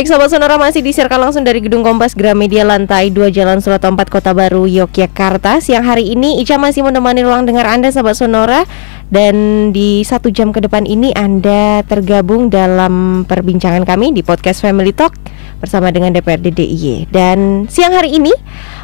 Baik sahabat sonora masih disiarkan langsung dari Gedung Kompas Gramedia lantai 2 Jalan Surat 4 Kota Baru Yogyakarta. Siang hari ini Ica masih menemani ruang dengar Anda sahabat sonora. Dan di satu jam ke depan ini Anda tergabung dalam perbincangan kami di podcast Family Talk Bersama dengan DPRD DIY Dan siang hari ini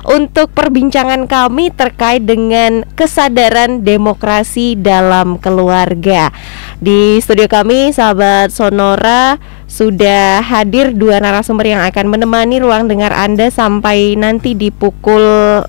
untuk perbincangan kami terkait dengan kesadaran demokrasi dalam keluarga. Di studio kami sahabat Sonora sudah hadir dua narasumber yang akan menemani ruang dengar Anda sampai nanti di pukul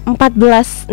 14.00.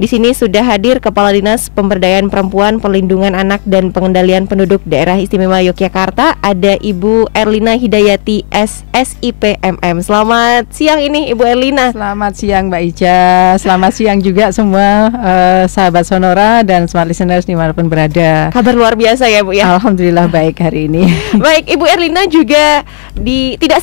Di sini sudah hadir Kepala Dinas Pemberdayaan Perempuan, Perlindungan Anak dan Pengendalian Penduduk Daerah Istimewa Yogyakarta, ada Ibu Erlina Hidayati SSIP MM. Selamat siang ini Ibu Erlina. Selamat siang Mbak Ica. Selamat siang juga semua uh, sahabat Sonora dan smart listeners di mana pun berada. Kabar luar biasa ya Bu ya. Alhamdulillah baik hari ini. baik Ibu Erlina juga di tidak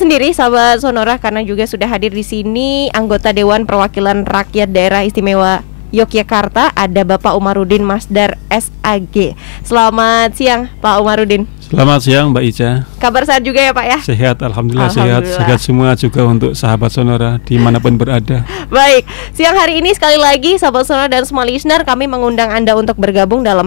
sendiri sahabat Sonora karena juga sudah hadir di sini anggota Dewan Perwakilan Rakyat Daerah Istimewa Yogyakarta ada Bapak Umarudin Masdar SAG. Selamat siang Pak Umarudin. Selamat siang Mbak Ica. Kabar sehat juga ya Pak ya? Sehat, alhamdulillah, alhamdulillah. sehat. Sehat semua juga untuk sahabat Sonora di mana pun berada. Baik, siang hari ini sekali lagi sahabat Sonora dan semua listener kami mengundang Anda untuk bergabung dalam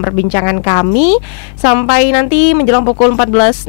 perbincangan kami sampai nanti menjelang pukul 14.00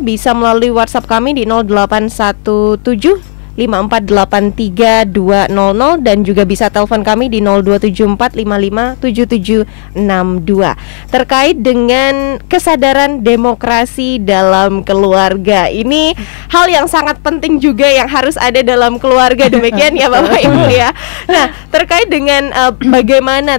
bisa melalui WhatsApp kami di 0817 5483200 dan juga bisa telepon kami di 0274557762 terkait dengan kesadaran demokrasi dalam keluarga. Ini hal yang sangat penting juga yang harus ada dalam keluarga demikian ya Bapak Ibu ya. Nah, terkait dengan uh, bagaimana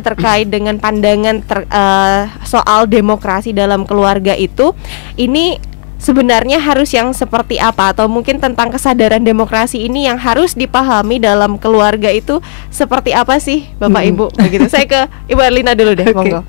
terkait dengan pandangan ter, uh, soal demokrasi dalam keluarga itu ini sebenarnya harus yang seperti apa atau mungkin tentang kesadaran demokrasi ini yang harus dipahami dalam keluarga itu seperti apa sih Bapak hmm. Ibu? Begitu. Saya ke Ibu Erlina dulu deh okay. monggo.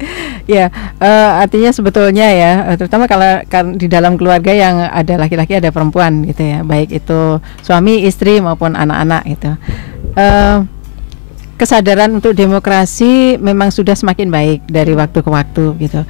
Ya uh, artinya sebetulnya ya eh, terutama kalau kan di dalam keluarga yang ada laki-laki ada perempuan gitu ya baik itu suami istri maupun anak-anak gitu. Uh, kesadaran untuk demokrasi memang sudah semakin baik dari waktu ke waktu gitu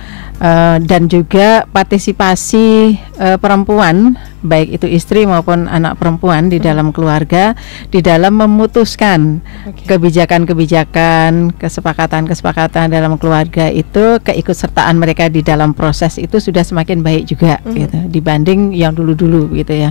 uh, dan juga partisipasi uh, perempuan baik itu istri maupun anak perempuan di dalam keluarga di dalam memutuskan kebijakan-kebijakan kesepakatan-kesepakatan dalam keluarga itu keikutsertaan mereka di dalam proses itu sudah semakin baik juga mm -hmm. gitu dibanding yang dulu-dulu gitu ya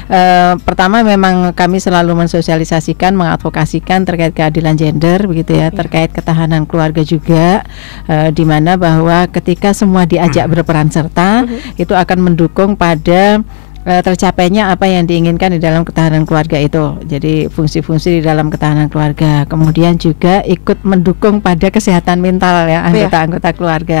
Uh, pertama memang kami selalu mensosialisasikan, mengadvokasikan terkait keadilan gender begitu ya, iya. terkait ketahanan keluarga juga, uh, di mana bahwa ketika semua diajak hmm. berperan serta, uh-huh. itu akan mendukung pada tercapainya apa yang diinginkan di dalam ketahanan keluarga itu. Jadi fungsi-fungsi di dalam ketahanan keluarga. Kemudian juga ikut mendukung pada kesehatan mental ya iya. anggota-anggota keluarga.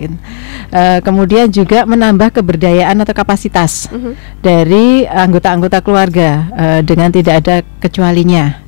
Gitu. Uh, kemudian juga menambah keberdayaan atau kapasitas uh mhm. -huh. dari anggota-anggota keluarga uh, dengan tidak ada kecualinya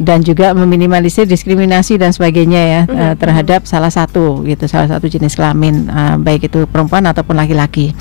dan juga meminimalisir diskriminasi dan sebagainya ya uh, uh, terhadap salah satu gitu salah satu jenis kelamin uh, baik itu perempuan ataupun laki-laki.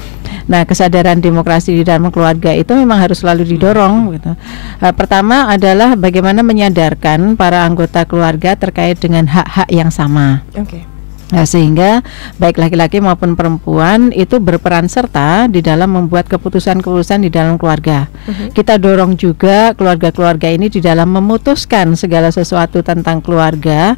Nah kesadaran demokrasi di dalam keluarga itu memang harus selalu didorong. Gitu. Uh, pertama adalah bagaimana menyadarkan para anggota keluarga terkait dengan hak-hak yang sama. Okay. Nah, sehingga baik laki-laki maupun perempuan itu berperan serta di dalam membuat keputusan-keputusan di dalam keluarga. Uh-huh. Kita dorong juga keluarga-keluarga ini di dalam memutuskan segala sesuatu tentang keluarga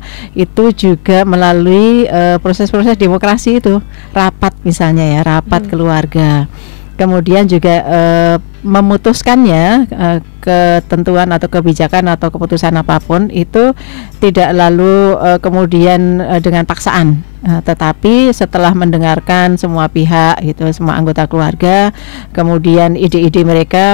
itu juga melalui uh, proses-proses demokrasi itu, rapat misalnya ya, rapat uh-huh. keluarga. Kemudian juga uh, memutuskannya uh, ketentuan atau kebijakan atau keputusan apa pun itu tidak lalu uh, kemudian uh, dengan paksaan. Uh, tetapi setelah mendengarkan semua pihak gitu semua anggota keluarga kemudian ide-ide mereka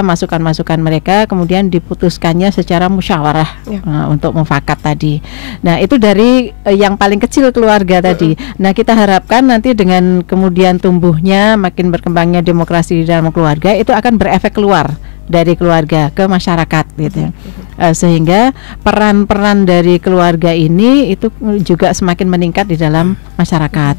masukan-masukan mereka kemudian diputuskannya secara musyawarah ya. uh, untuk mufakat tadi. Nah itu dari uh, yang paling kecil keluarga tadi. Nah kita harapkan nanti dengan kemudian tumbuhnya makin berkembangnya demokrasi di dalam keluarga itu akan berefek keluar dari keluarga ke masyarakat gitu. Uh, sehingga peran-peran dari keluarga ini itu juga semakin meningkat di dalam masyarakat.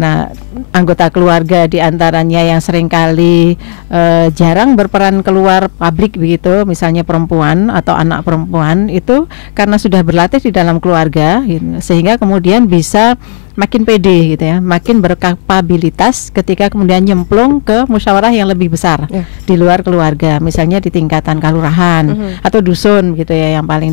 Nah, anggota keluarga di antaranya yang sering kali uh, jarang berperan keluar publik begitu, misalnya perempuan atau anak perempuan itu karena sudah berlatih di dalam keluarga, gitu, sehingga kemudian bisa makin pede gitu ya, makin berkapabilitas ketika kemudian nyemplung ke musyawarah yang lebih besar yeah. di luar keluarga, misalnya di tingkatan kelurahan uh -huh. atau dusun gitu ya yang paling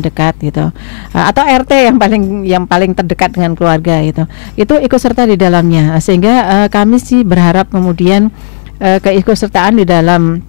dekat gitu, uh, atau RT yang paling yang paling terdekat dengan keluarga gitu, itu ikut serta di dalamnya sehingga uh, kami sih berharap kemudian uh, keikutsertaan di dalam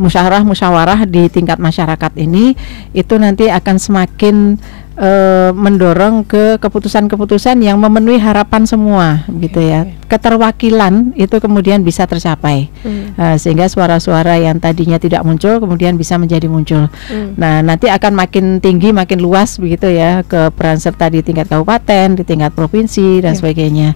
musyawarah-musyawarah di tingkat masyarakat ini itu nanti akan semakin e, mendorong ke keputusan-keputusan yang memenuhi harapan semua okay, gitu ya. Keterwakilan itu kemudian bisa tercapai. Hmm. E, sehingga suara-suara yang tadinya tidak muncul kemudian bisa menjadi muncul. Hmm. Nah, nanti akan makin tinggi makin luas begitu ya ke peran serta di tingkat kabupaten, di tingkat provinsi dan yeah. sebagainya.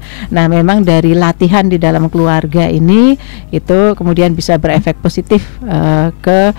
Nah, memang dari latihan di dalam keluarga ini itu kemudian bisa berefek positif e, ke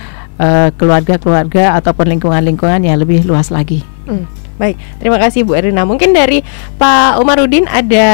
keluarga-keluarga ataupun lingkungan-lingkungan yang lebih luas lagi. Hmm. Baik, terima kasih Bu Erina. Mungkin dari Pak Umarudin ada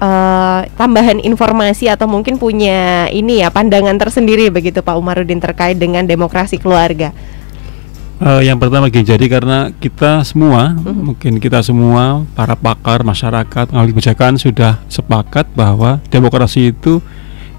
uh, tambahan informasi atau mungkin punya ini ya pandangan tersendiri begitu Pak Umarudin terkait dengan demokrasi keluarga. Uh, yang pertama gini, jadi karena kita semua, uh -huh. mungkin kita semua para pakar masyarakat, ahli kebijakan sudah sepakat bahwa demokrasi itu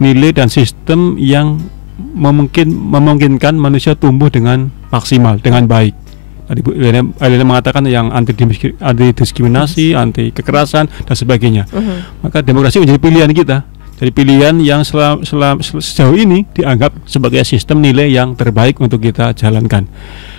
nilai dan sistem yang memungkin memungkinkan manusia tumbuh dengan maksimal, dengan baik tadi Bu Elena mengatakan yang anti anti diskriminasi, anti kekerasan dan sebagainya. Uh -huh. Maka demokrasi menjadi pilihan kita. Jadi pilihan yang selam, selam, sejauh ini dianggap sebagai sistem nilai yang terbaik untuk kita jalankan.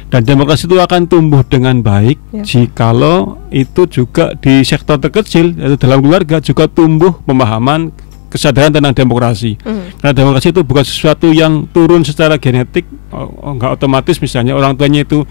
Dan demokrasi itu akan tumbuh dengan baik ya. jikalau itu juga di sektor terkecil yaitu dalam keluarga juga tumbuh pemahaman kesadaran tentang demokrasi. Mm. Karena demokrasi itu bukan sesuatu yang turun secara genetik, oh, enggak otomatis misalnya orang tuanya itu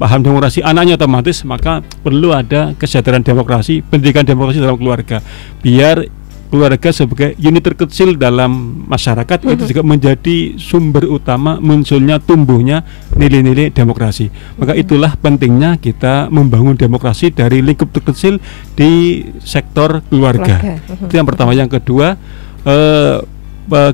paham demokrasi anaknya otomatis maka perlu ada kesadaran demokrasi pendidikan demokrasi dalam keluarga biar keluarga sebagai unit terkecil dalam masyarakat itu mhm. juga menjadi sumber utama munculnya tumbuhnya nilai-nilai demokrasi maka mhm. itulah pentingnya kita membangun demokrasi dari lingkup terkecil di sektor keluarga, keluarga. Itu yang pertama yang kedua eh,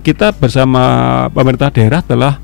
kita bersama pemerintah daerah telah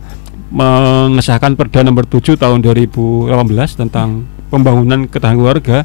mengesahkan Perda nomor 7 tahun 2018 tentang pembangunan ketahanan keluarga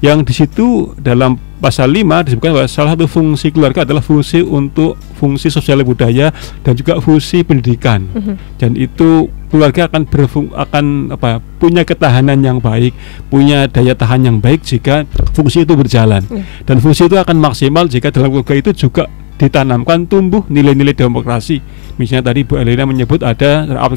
yang di situ dalam pasal 5 disebutkan bahwa salah satu fungsi keluarga adalah fungsi untuk fungsi sosial budaya dan juga fungsi pendidikan. Mm -hmm. Dan itu keluarga akan berfung akan apa punya ketahanan yang baik, punya daya tahan yang baik jika fungsi itu berjalan. Mm. Dan fungsi itu akan maksimal jika dalam keluarga itu juga ditanamkan tumbuh nilai-nilai demokrasi. Misalnya tadi Bu Elena menyebut ada rapat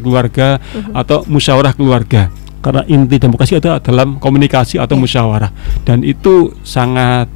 keluarga uh-huh. atau musyawarah keluarga. Karena inti demokrasi itu dalam komunikasi atau yeah. musyawarah dan itu sangat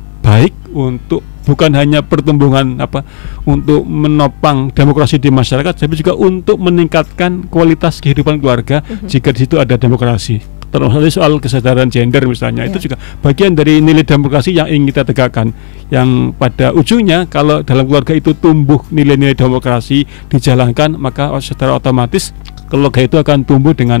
baik untuk bukan hanya pertumbuhan apa untuk menopang demokrasi di masyarakat tapi juga untuk meningkatkan kualitas kehidupan keluarga uh-huh. jika di situ ada demokrasi termasuk soal kesadaran gender misalnya yeah. itu juga bagian dari nilai demokrasi yang ingin kita tegakkan yang pada ujungnya kalau dalam keluarga itu tumbuh nilai-nilai demokrasi dijalankan maka secara otomatis keluarga itu akan tumbuh dengan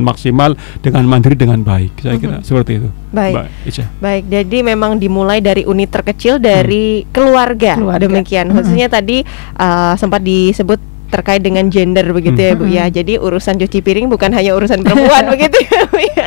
maksimal dengan mandiri dengan baik. Saya kira mm -hmm. seperti itu. Baik. Baik jadi memang dimulai dari unit terkecil dari hmm. keluarga, keluarga. Demikian. Khususnya hmm. tadi uh, sempat disebut terkait dengan gender begitu ya Bu ya. Jadi urusan cuci piring bukan hanya urusan perempuan begitu ya Bu ya.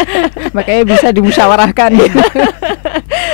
Makanya bisa dimusyawarahkan.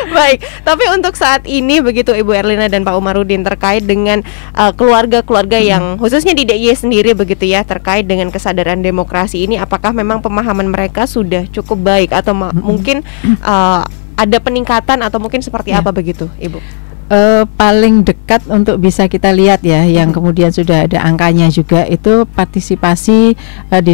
Baik, tapi untuk saat ini begitu Ibu Erlina dan Pak Umarudin terkait dengan uh, keluarga-keluarga uh, yang khususnya di DIY sendiri begitu ya terkait dengan kesadaran demokrasi ini apakah memang pemahaman mereka sudah cukup baik atau mungkin uh, ada peningkatan atau mungkin seperti ya. apa begitu Ibu? Uh, paling dekat untuk bisa kita lihat ya yang kemudian sudah ada angkanya juga itu partisipasi uh, di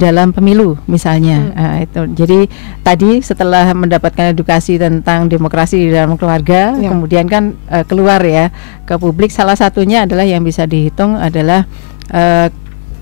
dalam pemilu misalnya hmm. uh, itu jadi tadi setelah mendapatkan edukasi tentang demokrasi di dalam keluarga ya. kemudian kan uh, keluar ya ke publik salah satunya adalah yang bisa dihitung adalah uh,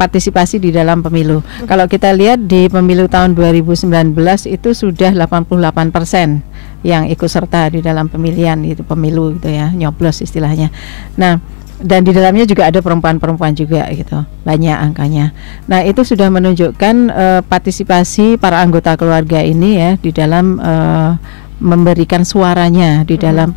partisipasi di dalam pemilu. Hmm. Kalau kita lihat di pemilu tahun 2019 itu sudah 88 persen yang ikut serta di dalam pemilihan itu pemilu gitu ya nyoblos istilahnya. Nah dan di dalamnya juga ada perempuan-perempuan juga gitu banyak angkanya. Nah itu sudah menunjukkan uh, partisipasi para anggota keluarga ini ya di dalam uh, memberikan suaranya di dalam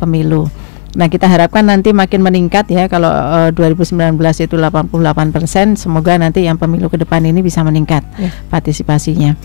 pemilu. Nah kita harapkan nanti makin meningkat ya kalau uh, 2019 itu 88 persen, semoga nanti yang pemilu ke depan ini bisa meningkat ya. partisipasinya.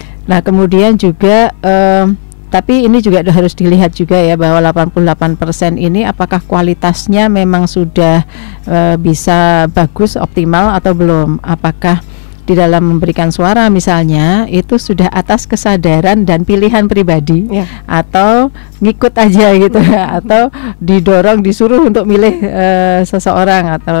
Nah kemudian juga uh, tapi ini juga harus dilihat juga ya bahwa 88% ini apakah kualitasnya memang sudah uh, bisa bagus optimal atau belum? Apakah di dalam memberikan suara misalnya itu sudah atas kesadaran dan pilihan pribadi ya. atau ngikut aja gitu ya atau didorong disuruh untuk milih uh, seseorang atau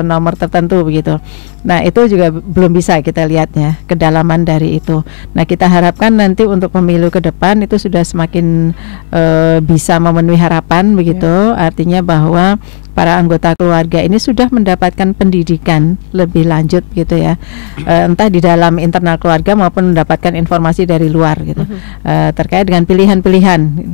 nomor tertentu begitu. Nah, itu juga belum bisa kita lihatnya kedalaman dari itu. Nah, kita harapkan nanti untuk pemilu ke depan itu sudah semakin uh, bisa memenuhi harapan begitu. Ya. Artinya bahwa para anggota keluarga ini sudah mendapatkan pendidikan lebih lanjut gitu ya. Uh, entah di dalam internal keluarga maupun mendapatkan informasi dari luar gitu. Uh, terkait dengan pilihan-pilihan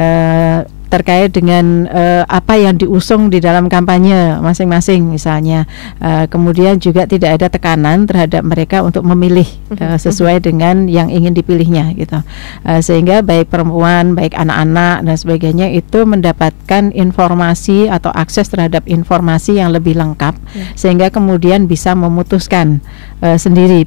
uh, terkait dengan uh, apa yang diusung di dalam kampanye masing-masing misalnya. Uh, kemudian juga tidak ada tekanan terhadap mereka untuk memilih uh, sesuai dengan yang ingin dipilihnya gitu. Uh, sehingga baik perempuan baik anak-anak dan sebagainya itu mendapatkan informasi atau akses terhadap informasi yang lebih lengkap yeah. sehingga kemudian bisa memutuskan uh, sendiri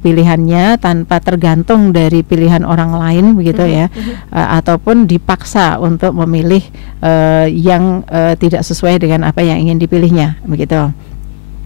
pilihannya tanpa tergantung dari pilihan orang lain begitu ya. uh, ataupun dipaksa untuk memilih uh, yang uh, tidak sesuai dengan apa yang ingin dipilihnya begitu.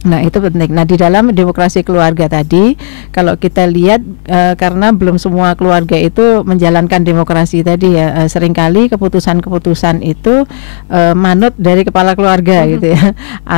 Nah itu penting. Nah di dalam demokrasi keluarga tadi, kalau kita lihat e, karena belum semua keluarga itu menjalankan demokrasi tadi ya, e, sering kali keputusan-keputusan itu e, manut dari kepala keluarga mm -hmm. gitu ya,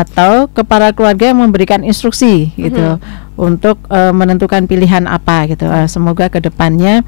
atau kepala keluarga yang memberikan instruksi gitu. Mm -hmm untuk uh, menentukan pilihan apa gitu. Uh, semoga ke depannya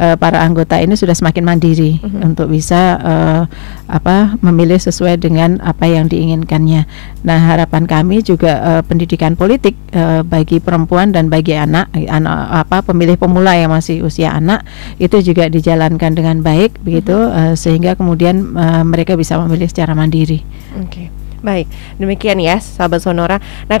uh, para anggota ini sudah semakin mandiri -huh. untuk bisa uh, apa memilih sesuai dengan apa yang diinginkannya. Nah harapan kami juga uh, pendidikan politik uh, bagi perempuan dan bagi anak, anak apa pemilih pemula yang masih usia anak itu juga dijalankan dengan baik begitu -huh. uh, sehingga kemudian uh, mereka bisa memilih secara mandiri. Oke. Okay. Baik, demikian ya sahabat Sonora. Nah,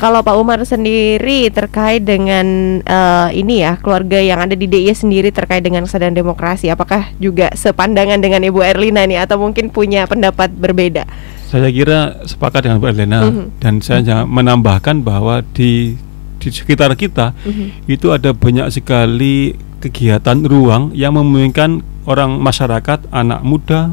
kalau Pak Umar sendiri terkait dengan uh, ini ya, keluarga yang ada di DIY sendiri terkait dengan kesadaran demokrasi, apakah juga sepandangan dengan Ibu Erlina nih atau mungkin punya pendapat berbeda? Saya kira sepakat dengan Bu Erlina mm -hmm. dan saya mm -hmm. menambahkan bahwa di di sekitar kita mm -hmm. itu ada banyak sekali kegiatan ruang yang memungkinkan orang masyarakat, anak muda,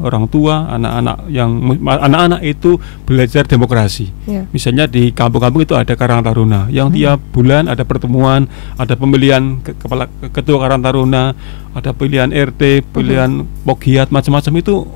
orang tua, anak-anak yang anak-anak itu belajar demokrasi. Yeah. Misalnya di kampung-kampung itu ada Karang Taruna yang hmm. tiap bulan ada pertemuan, ada pemilihan ke, kepala ketua Karang Taruna, ada pilihan RT, pilihan hmm. Pogiat macam-macam itu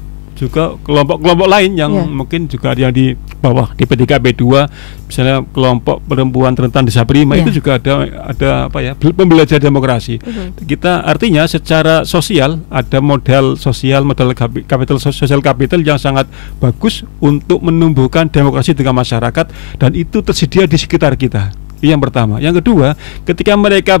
juga kelompok-kelompok lain yang yeah. mungkin juga yang di bawah di PDKB 2 misalnya kelompok perempuan rentan desa prima yeah. itu juga ada ada apa ya pembelajar demokrasi. Uh -huh. Kita artinya secara sosial ada model sosial model kapital sosial kapital yang sangat bagus untuk menumbuhkan demokrasi dengan masyarakat dan itu tersedia di sekitar kita. Yang pertama, yang kedua, ketika mereka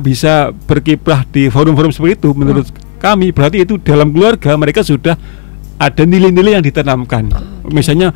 bisa berkiprah di forum-forum seperti itu, menurut uh. kami berarti itu dalam keluarga mereka sudah ada nilai-nilai yang ditanamkan. Oh, okay. Misalnya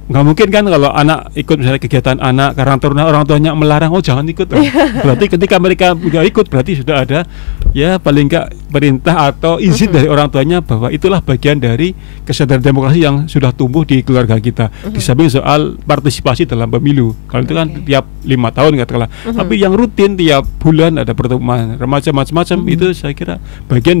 nggak mungkin kan kalau anak ikut misalnya kegiatan anak karena taruna orang tuanya melarang oh jangan ikut iya. berarti ketika mereka nggak ikut berarti sudah ada ya paling nggak perintah atau izin dari orang tuanya bahwa itulah bagian dari kesadaran demokrasi yang sudah tumbuh di keluarga kita. Di samping soal partisipasi dalam pemilu. Kalau itu kan tiap lima tahun katakanlah. Tapi yang rutin tiap bulan ada pertemuan remaja macam-macam itu saya kira bagian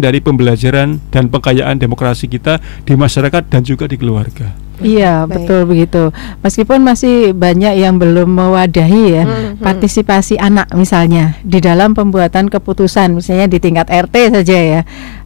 dari pembelajaran dan pengkayaan demokrasi kita di masyarakat dan juga di keluarga. Iya, Baik. betul begitu. Meskipun masih banyak yang belum mewadahi ya hmm, hmm. partisipasi anak misalnya di dalam pembuatan keputusan misalnya di tingkat RT saja ya.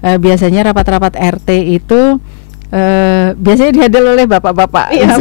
E, biasanya rapat-rapat RT itu Uh, biasanya dihadiri oleh bapak-bapak. Iya,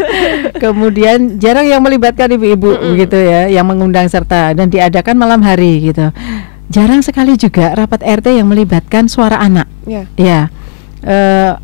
Kemudian jarang yang melibatkan ibu-ibu mm -hmm. begitu ya, yang mengundang serta dan diadakan malam hari gitu. Jarang sekali juga rapat RT yang melibatkan suara anak. Yeah. Ya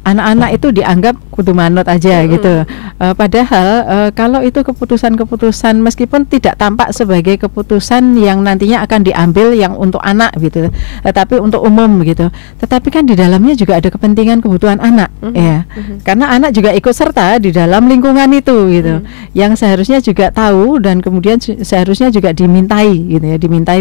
anak-anak uh, itu dianggap kudu manut aja mm -hmm. gitu. Uh, padahal uh, kalau itu keputusan-keputusan meskipun tidak tampak sebagai keputusan yang nantinya akan diambil yang untuk anak gitu, tetapi untuk umum gitu. Tetapi kan di dalamnya juga ada kepentingan kebutuhan anak mm -hmm. ya. Mm -hmm. Karena anak juga ikut serta di dalam lingkungan itu gitu. Mm -hmm. Yang seharusnya juga tahu dan kemudian seharusnya juga dimintai gitu ya, dimintai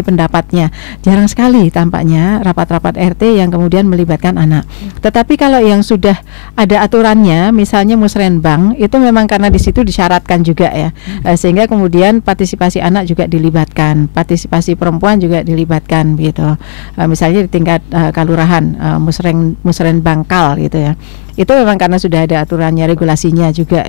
pendapatnya. Jarang sekali tampaknya rapat-rapat RT yang kemudian melibatkan anak. Mm -hmm. Tetapi kalau kalau yang sudah ada aturannya, misalnya musrenbang itu memang karena di situ disyaratkan juga ya, hmm. uh, sehingga kemudian partisipasi anak juga dilibatkan, partisipasi perempuan juga dilibatkan gitu. Uh, misalnya di tingkat uh, kalurahan uh, musren musrenbang kal gitu ya itu memang karena sudah ada aturannya regulasinya juga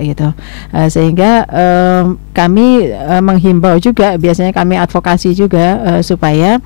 gitu uh, sehingga uh, kami uh, menghimbau juga biasanya kami advokasi juga uh, supaya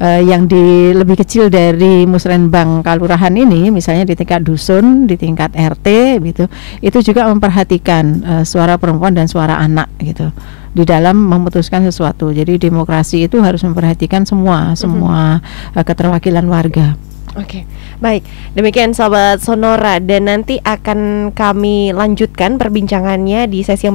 uh, yang di lebih kecil dari musrenbang kalurahan ini misalnya di tingkat dusun di tingkat RT gitu itu juga memperhatikan uh, suara perempuan dan suara anak gitu di dalam memutuskan sesuatu. Jadi demokrasi itu harus memperhatikan semua semua uh, keterwakilan warga Oke, okay. baik. Demikian Sobat Sonora dan nanti akan kami lanjutkan perbincangannya di sesi yang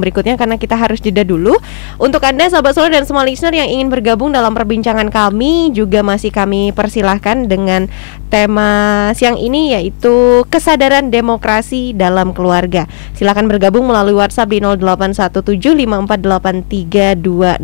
berikutnya karena kita harus jeda dulu. Untuk Anda Sobat Sonora dan semua listener yang ingin bergabung dalam perbincangan kami juga masih kami persilahkan dengan tema siang ini yaitu kesadaran demokrasi dalam keluarga. Silakan bergabung melalui WhatsApp di 081754832000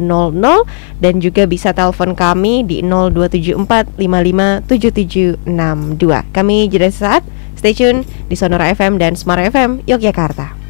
dan juga bisa telepon kami di 027455776 662. Kami jeda sesaat, stay tune di Sonora FM dan Smart FM Yogyakarta.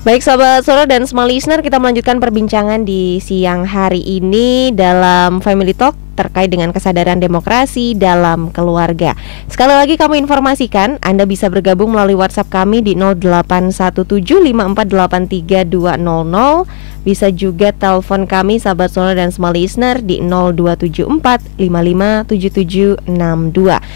Baik sahabat Solo dan semua listener kita melanjutkan perbincangan di siang hari ini dalam Family Talk terkait dengan kesadaran demokrasi dalam keluarga. Sekali lagi kami informasikan Anda bisa bergabung melalui WhatsApp kami di 081754832000 bisa juga telepon kami sahabat Sonora dan semua listener di 0274557762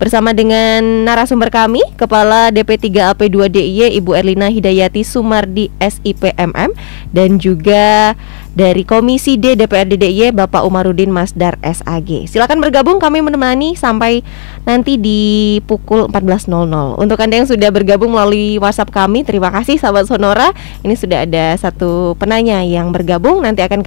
Bersama dengan narasumber kami Kepala DP3AP2DIY Ibu Erlina Hidayati Sumardi SIPMM dan juga dari Komisi D DPRD DIY Bapak Umarudin Masdar SAG. Silakan bergabung kami menemani sampai nanti di pukul 14.00. Untuk Anda yang sudah bergabung melalui WhatsApp kami, terima kasih sahabat Sonora. Ini sudah ada satu penanya yang bergabung nanti akan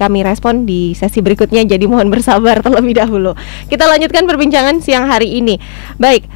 kami respon di sesi berikutnya jadi mohon bersabar terlebih dahulu. Kita lanjutkan perbincangan siang hari ini. Baik,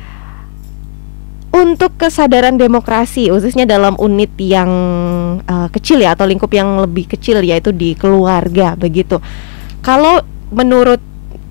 untuk kesadaran demokrasi khususnya dalam unit yang uh, kecil ya atau lingkup yang lebih kecil yaitu di keluarga begitu. Kalau menurut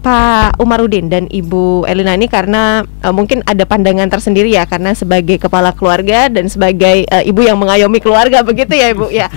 Pak Umarudin dan Ibu Elina ini karena uh, mungkin ada pandangan tersendiri ya karena sebagai kepala keluarga dan sebagai uh, ibu yang mengayomi keluarga begitu ya Ibu ya.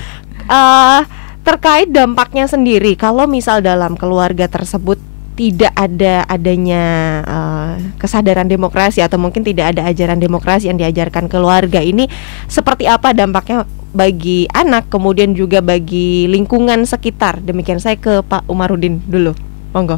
Uh, terkait dampaknya sendiri kalau misal dalam keluarga tersebut tidak ada adanya uh, kesadaran demokrasi atau mungkin tidak ada ajaran demokrasi yang diajarkan keluarga ini seperti apa dampaknya bagi anak kemudian juga bagi lingkungan sekitar demikian saya ke Pak Umarudin dulu monggo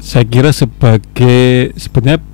saya kira sebagai sebenarnya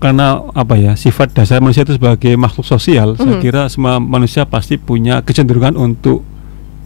karena apa ya sifat dasar manusia itu sebagai makhluk sosial mm -hmm. saya mhm. kira semua manusia pasti punya kecenderungan untuk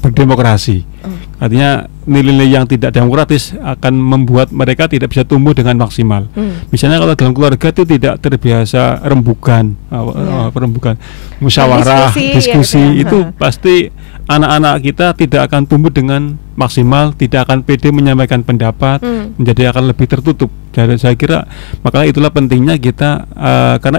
berdemokrasi. Mm. Artinya nilai-nilai yang tidak demokratis akan membuat mereka tidak bisa tumbuh dengan maksimal. Mm. Misalnya kalau dalam keluarga itu tidak terbiasa rembukan, yeah. uh, rembukan, musyawarah, diskusi, diskusi ya, itu pasti anak-anak kita tidak akan tumbuh dengan maksimal, tidak akan pede menyampaikan pendapat, mm. menjadi akan lebih tertutup. Jadi saya kira makanya itulah pentingnya kita uh, karena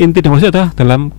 inti demokrasi adalah dalam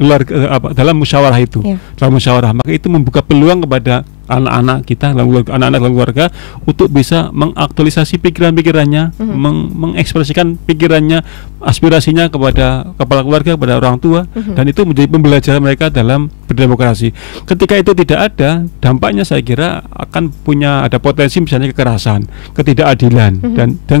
luar eh, apa dalam musyawarah itu yeah. dalam musyawarah maka itu membuka peluang kepada anak-anak kita anak-anak dalam keluarga untuk bisa mengaktualisasi pikiran-pikirannya mm-hmm. meng mengekspresikan pikirannya aspirasinya kepada kepala keluarga kepada orang tua mm-hmm. dan itu menjadi pembelajaran mereka dalam berdemokrasi ketika itu tidak ada dampaknya saya kira akan punya ada potensi misalnya kekerasan ketidakadilan mm-hmm. dan dan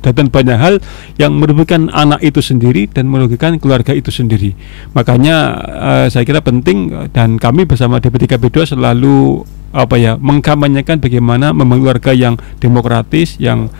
dan banyak hal yang merugikan anak itu sendiri dan merugikan keluarga itu sendiri. Makanya uh, saya kira penting dan kami bersama DP3B2 selalu apa ya mengkampanyekan bagaimana membangun keluarga yang demokratis, yang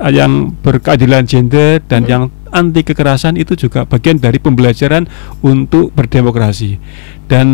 yang berkeadilan gender dan hmm. yang anti kekerasan itu juga bagian dari pembelajaran untuk berdemokrasi. Dan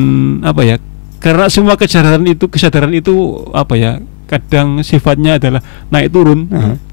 apa ya? Karena semua kesadaran itu kesadaran itu apa ya? Kadang sifatnya adalah naik turun. Hmm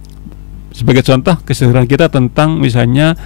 sebagai contoh kesadaran kita tentang misalnya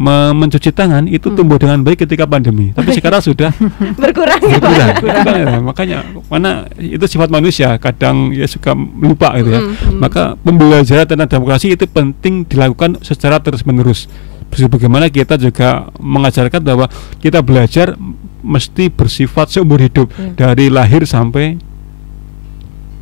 mencuci tangan itu hmm. tumbuh dengan baik ketika pandemi. Tapi sekarang sudah berkurang. berkurang. berkurang. ya, makanya mana itu sifat manusia kadang ya suka lupa gitu ya. Hmm, hmm. Maka pembelajaran tentang demokrasi itu penting dilakukan secara terus menerus. Bagaimana kita juga mengajarkan bahwa kita belajar mesti bersifat seumur hidup hmm. dari lahir sampai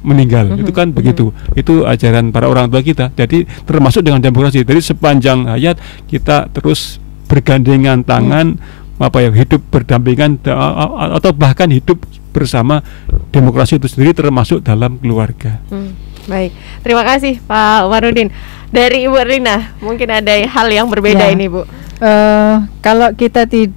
meninggal. Mhm, Itu kan mhm. begitu. Itu ajaran para orang tua kita. Jadi termasuk dengan demokrasi. Jadi sepanjang hayat kita terus bergandengan tangan apa ya hidup berdampingan atau bahkan hidup bersama demokrasi itu sendiri termasuk dalam keluarga. Hmm, baik, terima kasih Pak Warudin. Dari Ibu Rina, mungkin ada hal yang berbeda Ya. ini Bu. Eh, kalau kita ti-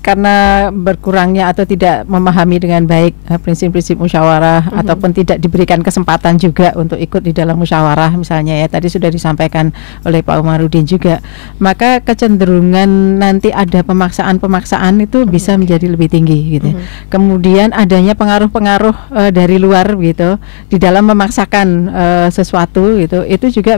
karena berkurangnya atau tidak memahami dengan baik eh, prinsip-prinsip musyawarah Mhm. ataupun tidak diberikan kesempatan juga untuk ikut di dalam musyawarah misalnya ya tadi sudah disampaikan oleh Pak Umarudin juga maka kecenderungan nanti ada pemaksaan-pemaksaan itu bisa menjadi lebih tinggi gitu. Mhm. Kemudian adanya pengaruh-pengaruh eh, dari luar gitu di dalam memaksakan eh, sesuatu gitu itu juga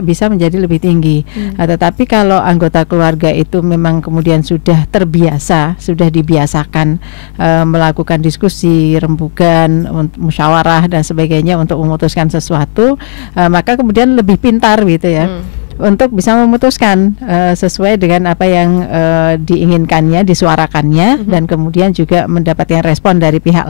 bisa menjadi lebih tinggi. Hmm. Nah, tetapi kalau anggota keluarga itu memang kemudian sudah terbiasa, sudah dibiasakan eh, melakukan diskusi, rembugan, untuk musyawarah dan sebagainya untuk memutuskan sesuatu, eh, maka kemudian lebih pintar gitu ya. Hmm. Untuk bisa memutuskan eh, sesuai dengan apa yang eh, diinginkannya, disuarakannya, Mhm. dan kemudian juga mendapatkan respon dari pihak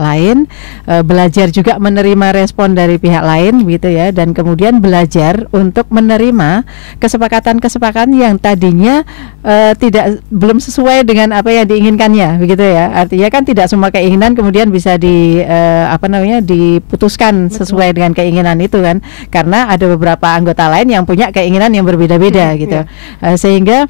lain, eh, belajar juga menerima respon dari pihak lain, gitu ya, dan kemudian belajar untuk menerima kesepakatan-kesepakatan yang tadinya eh, tidak belum sesuai dengan apa yang diinginkannya, begitu ya. Artinya kan tidak semua keinginan kemudian bisa di eh, apa namanya diputuskan Betul. sesuai dengan keinginan itu kan, karena ada beberapa anggota lain yang punya keinginan yang berbeda-beda Hmm, gitu, iya. Eh, sehingga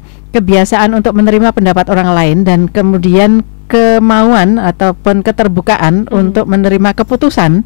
kebiasaan untuk menerima pendapat orang lain dan kemudian kemauan ataupun keterbukaan Mhm. untuk menerima keputusan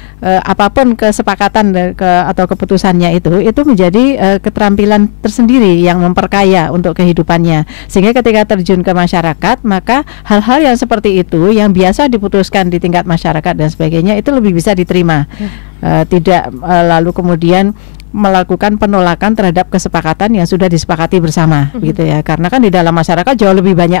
eh, apa pun kesepakatan ke atau keputusannya itu itu menjadi eh, keterampilan tersendiri yang memperkaya untuk kehidupannya. Sehingga ketika terjun ke masyarakat maka hal-hal yang seperti itu yang biasa diputuskan di tingkat masyarakat dan sebagainya itu lebih bisa diterima. Eh, tidak eh, lalu kemudian melakukan penolakan terhadap kesepakatan yang sudah disepakati bersama Mhm. gitu ya. Karena kan di dalam masyarakat jauh lebih banyak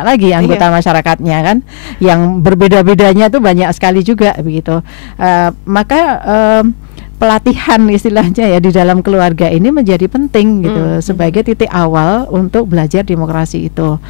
lagi anggota masyarakatnya kan? Yang berbeda-bedanya tuh banyak sekali juga begitu. Eh, maka em, pelatihan istilahnya ya di dalam keluarga ini menjadi penting gitu Hmm, sebagai titik awal untuk belajar demokrasi itu.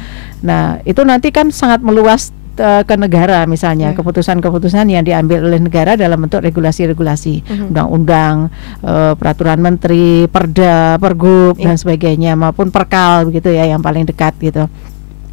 Nah itu nanti kan sangat meluas ke negara misalnya Ya. keputusan-keputusan yang diambil oleh negara dalam bentuk regulasi-regulasi Mhm. undang-undang, eh, peraturan menteri, perda, pergub Iya. dan sebagainya maupun perkal begitu ya yang paling dekat gitu.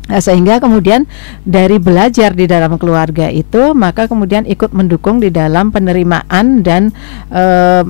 Nah, sehingga kemudian dari belajar di dalam keluarga itu maka kemudian ikut mendukung di dalam penerimaan dan eh,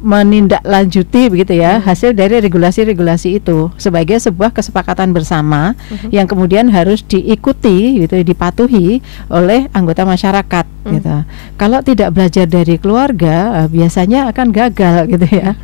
menindaklanjuti begitu ya Hmm. hasil dari regulasi-regulasi itu sebagai sebuah kesepakatan bersama Mhm. yang kemudian harus diikuti gitu dipatuhi oleh anggota masyarakat Hmm. gitu. Kalau tidak belajar dari keluarga eh, biasanya akan gagal gitu ya.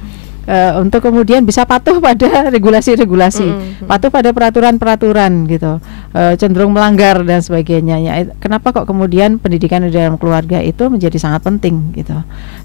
Eh, untuk kemudian bisa patuh pada regulasi-regulasi, Mm-mm. patuh pada peraturan-peraturan gitu, Eh, cenderung melanggar dan sebagainya. Ya, it- kenapa kok kemudian pendidikan di dalam keluarga itu menjadi sangat penting gitu.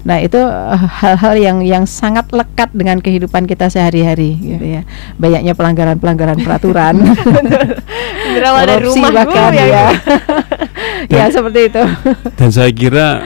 Nah itu eh, hal-hal yang yang sangat lekat dengan kehidupan kita sehari-hari gitu ya. Banyaknya pelanggaran-pelanggaran peraturan, korupsi bahkan ya, ya. Ya seperti itu. Dan saya kira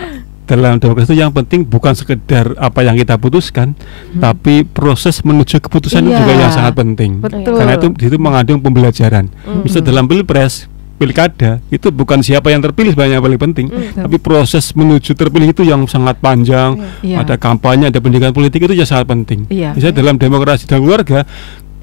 dalam demokrasi itu yang penting bukan sekedar apa yang kita putuskan, tapi proses menuju keputusan itu Iya. juga yang sangat penting. Betul. Karena itu itu mengandung pembelajaran. Hmm. Bisa dalam pilpres, pilkada itu bukan siapa yang terpilih sebenarnya yang paling penting, Hmm. tapi proses menuju terpilih itu yang sangat panjang. Iya. Ada kampanye, ada pendidikan politik itu ya sangat penting. Iya. Misalnya dalam demokrasi dan keluarga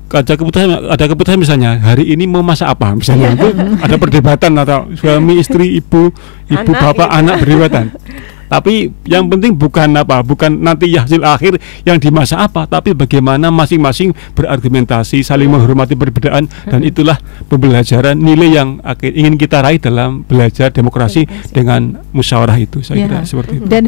ada keputusan ada keputusan misalnya hari ini mau masak apa misalnya itu ada perdebatan atau suami istri ibu ibu Anak, bapak gitu. anak perdebatan tapi yang penting bukan apa bukan nanti hasil akhir yang di masa apa tapi bagaimana masing-masing berargumentasi saling menghormati perbedaan dan itulah pembelajaran nilai yang ingin kita raih dalam belajar demokrasi dengan musyawarah itu saya Ya. kira seperti itu dan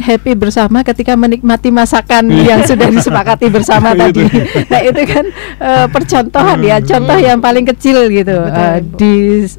happy bersama ketika menikmati masakan yang sudah disepakati bersama tadi. Nah itu kan eh, percontohan ya, contoh yang paling kecil gitu Ibu. di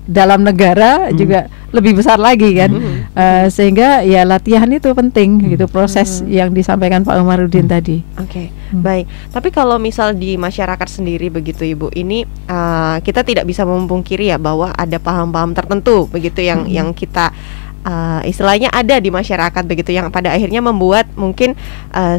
dalam negara juga lebih besar lagi kan, Mhm. Eh, sehingga ya latihan itu penting gitu proses Mhm. yang disampaikan Pak Umarudin tadi. Oke, Hmm. baik. Tapi kalau misal di masyarakat sendiri begitu Ibu, ini uh, kita tidak bisa memungkiri ya bahwa ada paham-paham tertentu begitu yang Hmm. yang kita uh, istilahnya ada di masyarakat begitu yang pada akhirnya membuat mungkin uh,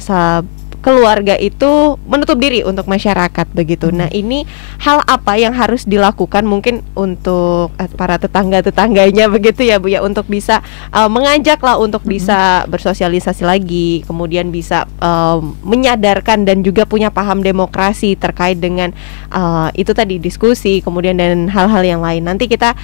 keluarga itu menutup diri untuk masyarakat begitu. Nah, ini hal apa yang harus dilakukan mungkin untuk uh, para tetangga-tetangganya begitu ya Bu ya untuk bisa uh, mengajak lah untuk bisa bersosialisasi lagi, kemudian bisa uh, menyadarkan dan juga punya paham demokrasi terkait dengan uh, itu tadi diskusi, kemudian dan hal-hal yang lain. Nanti kita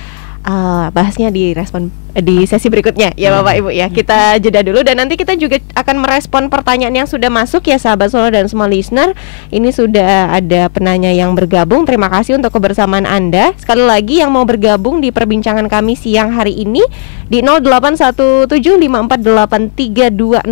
uh, bahasnya di respon eh, di sesi berikutnya ya Bapak Ibu ya. Kita jeda dulu dan nanti kita juga akan merespon pertanyaan yang sudah masuk ya sahabat Solo dan semua listener. Ini sudah ada penanya yang bergabung. Terima kasih untuk kebersamaan Anda. Sekali lagi yang mau bergabung di perbincangan kami siang hari ini di 0817548300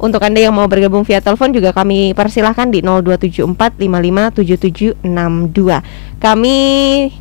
untuk Anda yang mau bergabung via telepon juga kami persilahkan di 0274557762. Kami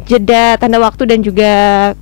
jeda tanda waktu dan juga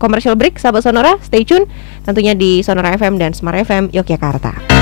commercial break sahabat Sonora. Stay tune tentunya di Sonora FM dan Smart FM Yogyakarta.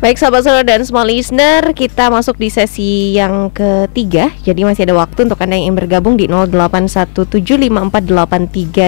Baik sahabat Sonora dan semua listener, kita masuk di sesi yang ketiga. Jadi masih ada waktu untuk Anda yang ingin bergabung di 081754832000.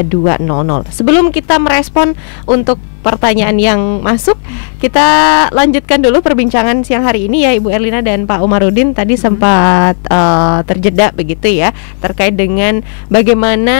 Sebelum kita merespon untuk pertanyaan yang masuk, kita lanjutkan dulu perbincangan siang hari ini ya Ibu Erlina dan Pak Umarudin tadi sempat uh, terjeda begitu ya terkait dengan bagaimana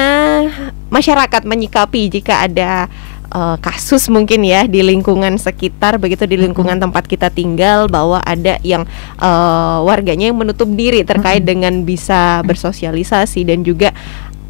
masyarakat menyikapi jika ada uh, kasus mungkin ya di lingkungan sekitar begitu di lingkungan tempat kita tinggal bahwa ada yang uh, warganya yang menutup diri terkait dengan bisa bersosialisasi dan juga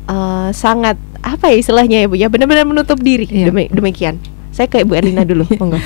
uh, sangat apa ya istilahnya ya Bu ya benar-benar menutup diri Iya. Demi- demikian. Saya ke Ibu Erlina dulu, monggo.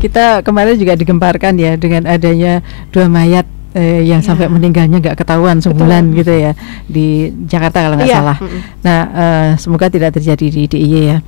Kita kemarin juga digemparkan ya dengan adanya dua mayat eh, yang Ya. sampai meninggalnya nggak ketahuan sebulan gitu ya di Jakarta kalau nggak Iya, salah. Nah, eh, semoga tidak terjadi di DIY ya.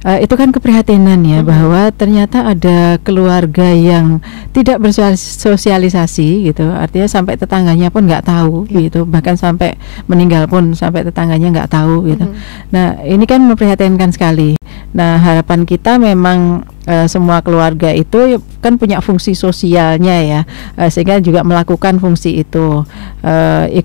Eh, itu kan keprihatinan ya Mhm. bahwa ternyata ada keluarga yang tidak bersosialisasi gitu, artinya sampai tetangganya pun nggak tahu Ya. gitu, bahkan sampai meninggal pun sampai tetangganya nggak tahu gitu. Mhm. Nah, ini kan memprihatinkan sekali. Nah, harapan kita memang eh, semua keluarga itu kan punya fungsi sosialnya ya, eh, sehingga juga melakukan fungsi itu, eh,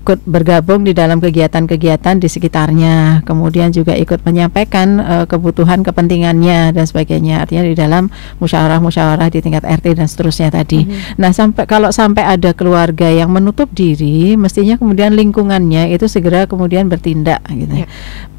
ikut bergabung di dalam kegiatan-kegiatan di sekitarnya, kemudian juga ikut menyampaikan eh, kebutuhan kepentingannya dan sebagainya. Artinya di dalam musyawarah-musyawarah di tingkat RT dan seterusnya tadi. Mhm. Nah, sampai kalau sampai ada keluarga yang menutup diri, mestinya kemudian lingkungannya itu segera kemudian bertindak gitu. Ya.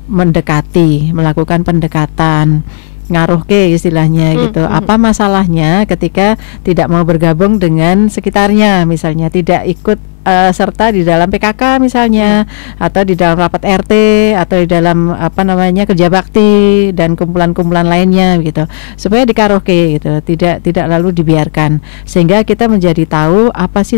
Mendekati, melakukan pendekatan ngaruh ke istilahnya Hmm, gitu. hmm. Apa masalahnya ketika tidak mau bergabung dengan sekitarnya? Misalnya tidak ikut eh, serta di dalam PKK misalnya atau di dalam rapat RT atau di dalam apa namanya kerja bakti dan kumpulan-kumpulan lainnya gitu. Supaya dikaroke gitu tidak tidak lalu dibiarkan. Sehingga kita menjadi tahu apa sih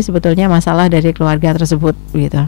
sebetulnya masalah dari keluarga tersebut gitu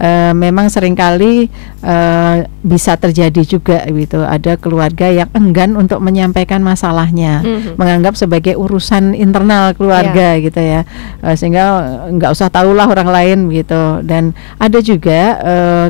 Eh, memang sering kali eh, bisa terjadi juga gitu ada keluarga yang enggan untuk menyampaikan masalahnya Mhm. menganggap sebagai urusan internal keluarga gitu ya Eh, sehingga eh, nggak usah tahulah orang lain gitu dan ada juga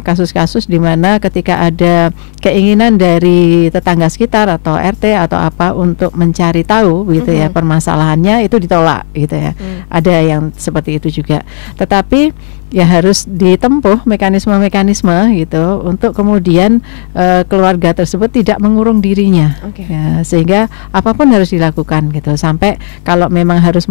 kasus-kasus di mana ketika ada keinginan dari tetangga sekitar atau RT atau apa untuk mencari tahu gitu ya Mhm. permasalahannya itu ditolak gitu ya Hmm. ada yang seperti itu juga tetapi ya harus ditempuh mekanisme-mekanisme gitu untuk kemudian eh, keluarga tersebut tidak mengurung dirinya. Oke. ya sehingga apa pun harus dilakukan gitu. Sampai kalau memang harus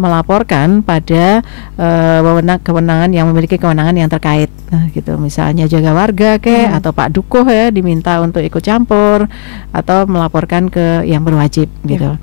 melaporkan pada eh, wewenang kewenangan yang memiliki kewenangan yang terkait. Nah, gitu. Misalnya jaga warga ke Hmm. atau Pak Dukuh ya diminta untuk ikut campur atau melaporkan ke yang berwajib gitu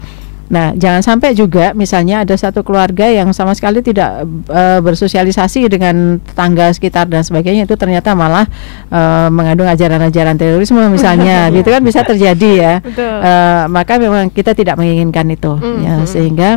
Nah, jangan sampai juga misalnya ada satu keluarga yang sama sekali tidak eh, bersosialisasi dengan tetangga sekitar dan sebagainya itu ternyata malah eh, mengandung ajaran-ajaran terorisme misalnya, gitu kan bisa terjadi ya. Eh, maka memang kita tidak menginginkan itu, Mm, ya mm. sehingga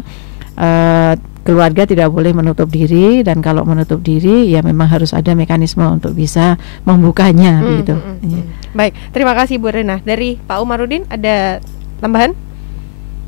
eh, keluarga tidak boleh menutup diri dan kalau menutup diri ya memang harus ada mekanisme untuk bisa membukanya, Hmm, gitu. hmm, hmm, Iya. hmm. Baik, terima kasih Bu Rena. Dari Pak Umarudin ada tambahan?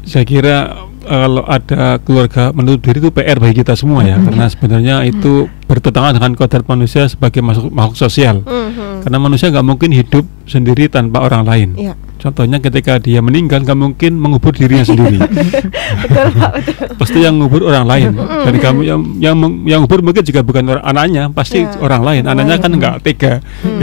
Saya kira eh, kalau ada keluarga menutup diri itu PR bagi kita semua ya, karena sebenarnya itu bertentangan dengan kodrat manusia sebagai makhluk, makhluk sosial. Mhm. Karena manusia nggak mungkin hidup sendiri tanpa orang lain. Iya. Contohnya ketika dia meninggal nggak mungkin mengubur dirinya sendiri. betul Pak, betul. pasti yang ngubur orang lain. Dan kamu yang yang yang ngubur mungkin juga bukan orang anaknya, pasti Ya, orang lain. Anaknya kan nggak tega. Hmm.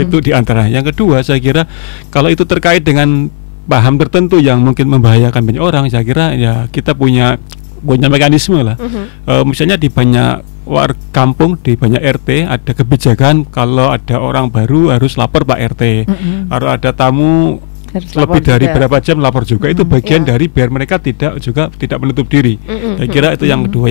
Itu di antara. Yang kedua, saya kira kalau itu terkait dengan paham tertentu yang mungkin membahayakan banyak orang, saya kira ya kita punya punya mekanisme lah. Mhm. Eh, misalnya di banyak war kampung di banyak RT ada kebijakan kalau ada orang baru harus lapor Pak RT. Mm-mm. Kalau ada tamu Harus lebih dari juga. berapa jam lapor juga itu Mm-mm. bagian Ya. dari biar mereka tidak juga tidak menutup diri. Mm-mm. Saya kira itu yang kedua.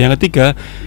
Yang ketiga,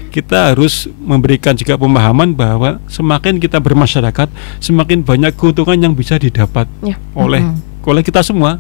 kita harus memberikan juga pemahaman bahwa semakin kita bermasyarakat, semakin banyak keuntungan yang bisa didapat Ya. oleh Mm-mm. oleh kita semua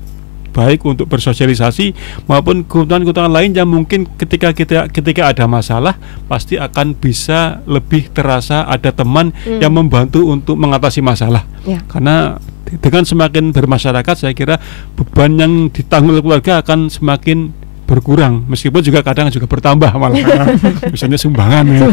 baik untuk bersosialisasi maupun keuntungan-keuntungan lain yang mungkin ketika kita ketika ada masalah pasti akan bisa lebih terasa ada teman Hmm. yang membantu untuk mengatasi masalah Ya. karena dengan semakin bermasyarakat saya kira beban yang ditanggung keluarga akan semakin berkurang meskipun juga kadang juga bertambah malah misalnya sumbangan ya.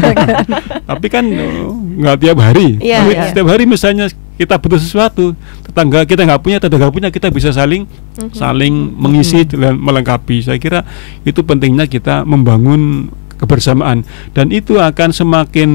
tapi kan eh, nggak tiap hari Iya, Tapi iya. setiap hari misalnya kita butuh sesuatu. Tetangga kita nggak punya tetangga punya kita bisa saling Mhm. saling mengisi dan melengkapi. Saya kira itu pentingnya kita membangun kebersamaan. Dan itu akan semakin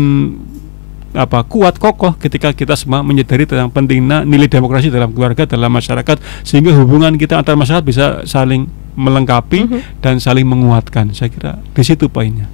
apa kuat kokoh ketika kita semua menyadari tentang pentingnya nilai demokrasi dalam keluarga dalam masyarakat sehingga hubungan kita antar masyarakat bisa saling melengkapi Mhm. dan saling menguatkan. Saya kira di situ poinnya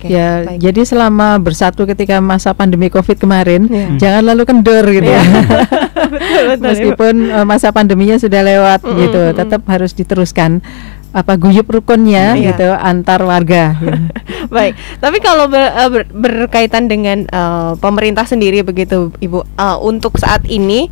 Oke, ya, baik. jadi selama bersatu ketika masa pandemi Covid kemarin, Ya. jangan lalu kendor gitu Iya. ya. betul betul. Meskipun eh, masa pandeminya sudah lewat Mm-mm, gitu, mm-mm. tetap harus diteruskan apa guyup rukunnya Iya. gitu antar warga. gitu. Baik, tapi kalau ber- eh, ber- berkaitan dengan eh, pemerintah sendiri begitu, Ibu, eh, untuk saat ini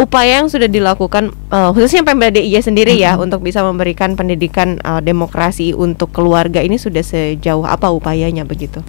upaya yang sudah dilakukan eh, khususnya Pemda DIY sendiri ya untuk bisa memberikan pendidikan eh, demokrasi untuk keluarga ini sudah sejauh apa upayanya begitu?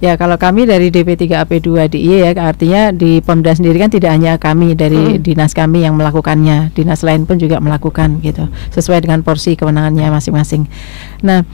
Ya kalau kami dari DP3AP2 DIY ya artinya di Pemda sendiri kan tidak hanya kami dari Mm. dinas kami yang melakukannya, dinas lain pun juga melakukan gitu sesuai dengan porsi kewenangannya masing-masing. Nah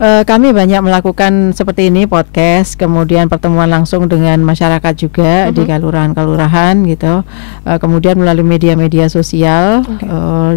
eh, kami banyak melakukan seperti ini podcast, kemudian pertemuan langsung dengan masyarakat juga di Mhm. kelurahan-kelurahan gitu, Eh, kemudian melalui media-media sosial. Oke. eh,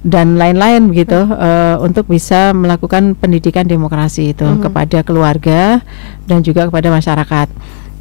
dan lain-lain begitu eh, untuk bisa melakukan pendidikan demokrasi itu Mhm. kepada keluarga dan juga kepada masyarakat.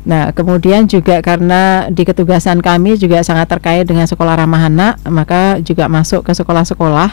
Nah, kemudian juga karena di ketugasan kami juga sangat terkait dengan sekolah ramah anak, maka juga masuk ke sekolah-sekolah.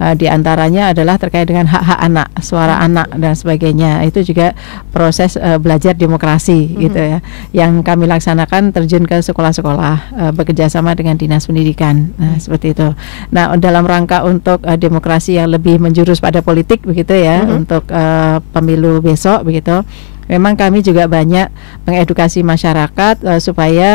Eh, di antaranya adalah terkait dengan hak-hak anak, suara anak dan sebagainya. Itu juga proses eh, belajar demokrasi Mhm. gitu ya, yang kami laksanakan terjun ke sekolah-sekolah eh, bekerja sama dengan dinas pendidikan. Nah, seperti itu. Nah, dalam rangka untuk eh, demokrasi yang lebih menjurus pada politik begitu ya, Mhm. untuk eh, pemilu besok begitu. Memang kami juga banyak mengedukasi masyarakat eh, supaya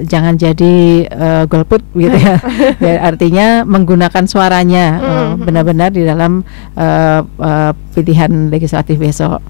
jangan jadi eh, golput gitu ya. Ya, Artinya menggunakan suaranya Mhm. benar-benar di dalam eh, eh, pilihan legislatif besok.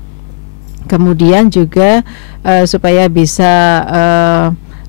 Kemudian juga eh, supaya bisa eh,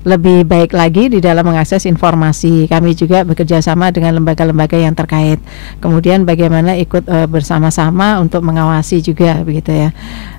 lebih baik lagi di dalam mengakses informasi. Kami juga bekerja sama dengan lembaga-lembaga yang terkait. Kemudian bagaimana ikut eh, bersama-sama untuk mengawasi juga begitu ya.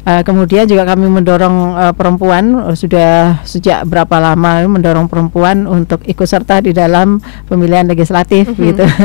Eh, kemudian juga kami mendorong eh, perempuan sudah sejak berapa lama mendorong perempuan untuk ikut serta di dalam pemilihan legislatif Mhm. gitu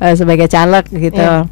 Eh, sebagai caleg gitu. Iya.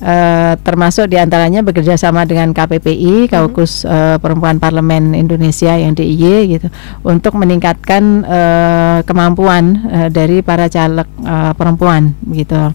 Eh, termasuk di antaranya bekerja sama dengan KPPI, Kaukus eh, Perempuan Parlemen Indonesia yang DIY gitu, untuk meningkatkan eh, kemampuan eh, dari para caleg eh, perempuan gitu.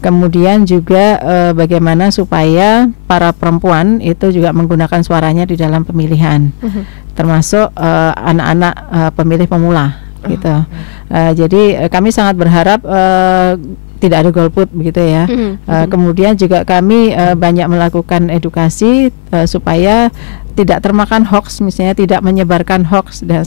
Kemudian juga eh, bagaimana supaya para perempuan itu juga menggunakan suaranya di dalam pemilihan, Mhm. termasuk eh, anak-anak eh, pemilih pemula gitu. Eh, jadi kami sangat berharap eh, tidak ada golput begitu ya. Mhm. Uh, kemudian juga kami uh, banyak melakukan edukasi uh, supaya tidak termakan hoax, misalnya tidak menyebarkan hoax dan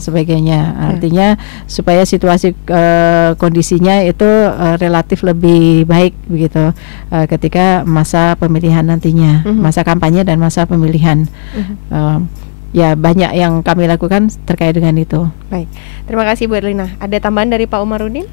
sebagainya. Artinya supaya situasi uh, kondisinya itu uh, relatif lebih baik begitu uh, ketika masa pemilihan nantinya, Mhm. masa kampanye dan masa pemilihan. Mhm. Um, ya banyak yang kami lakukan terkait dengan itu. Baik, terima kasih Bu Erlina. Ada tambahan dari Pak Umarudin?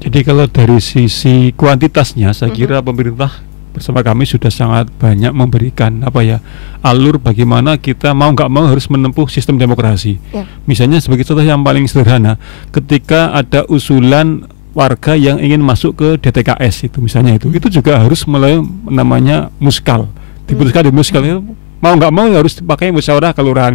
Jadi kalau dari sisi kuantitasnya, saya Mhm. kira pemerintah bersama kami sudah sangat banyak memberikan apa ya alur bagaimana kita mau nggak mau harus menempuh sistem demokrasi. Ya. Misalnya sebagai contoh yang paling sederhana, ketika ada usulan warga yang ingin masuk ke DTKS itu misalnya itu itu juga harus melalui namanya muskal diputuskan di muskal itu mau nggak mau harus pakai musyawarah kelurahan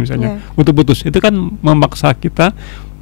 misalnya Yeah. untuk putus itu kan memaksa kita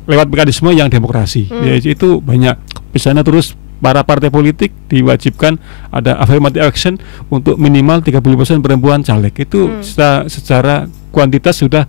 lewat mekanisme yang demokrasi Hmm. ya itu banyak misalnya terus para partai politik diwajibkan ada affirmative action untuk minimal 30% perempuan caleg. Itu Hmm. secara, secara kuantitas sudah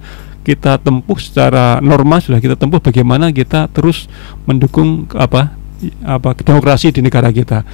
kita tempuh secara norma sudah kita tempuh bagaimana kita terus mendukung apa apa demokrasi di negara kita.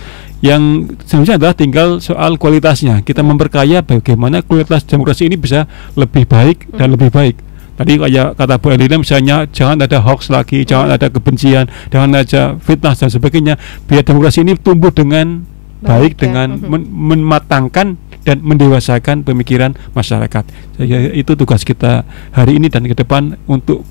Yang sebenarnya adalah tinggal soal kualitasnya. Kita memperkaya bagaimana kualitas demokrasi ini bisa lebih baik dan lebih baik tadi kayak kata Bu Elina misalnya jangan ada hoax lagi jangan ada kebencian jangan ada fitnah dan sebagainya biar demokrasi ini tumbuh dengan Baik baik, ya. dengan Mhm. men- mematangkan dan mendewasakan pemikiran masyarakat. Saya itu tugas kita hari ini dan ke depan untuk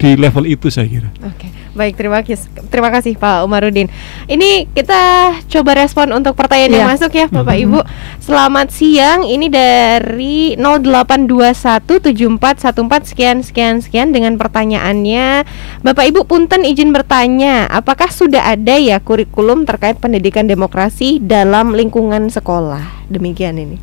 di level itu saya kira. Oke, baik terima kasih terima kasih Pak Umarudin. Ini kita coba respon untuk pertanyaan yang Iya. masuk ya Bapak Mhm. Ibu. Selamat siang. Ini dari 08217414 sekian sekian sekian dengan pertanyaannya Bapak Ibu punten izin bertanya, apakah sudah ada ya kurikulum terkait pendidikan demokrasi dalam lingkungan sekolah? Demikian ini.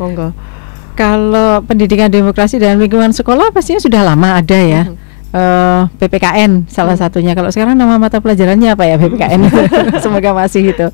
Monggo. Kalau pendidikan demokrasi dalam lingkungan sekolah pastinya sudah lama ada ya. Mhm. Eh, PPKN salah Hmm. satunya. Kalau sekarang nama mata pelajarannya apa ya PPKN? Semoga masih itu.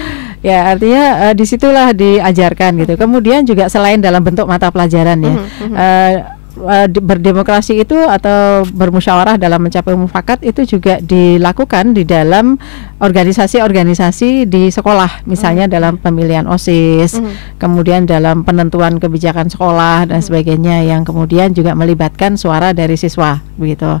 Ya artinya eh, di situlah diajarkan gitu. Kemudian juga selain dalam bentuk mata pelajaran ya. Mhm, mhm. eh, eh, berdemokrasi itu atau bermusyawarah dalam mencapai mufakat itu juga dilakukan di dalam organisasi-organisasi di sekolah, misalnya dalam pemilihan OSIS, Mhm. kemudian dalam penentuan kebijakan sekolah dan Mhm. sebagainya yang kemudian juga melibatkan suara dari siswa begitu.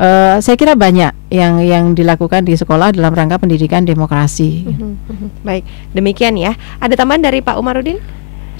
Eh, saya kira banyak yang yang dilakukan di sekolah dalam rangka pendidikan demokrasi. Mhm, mhm. Baik, demikian ya. Ada tambahan dari Pak Umarudin?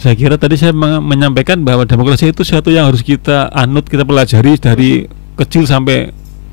Saya kira tadi saya menyampaikan bahwa demokrasi itu sesuatu yang harus kita anut, kita pelajari dari kecil sampai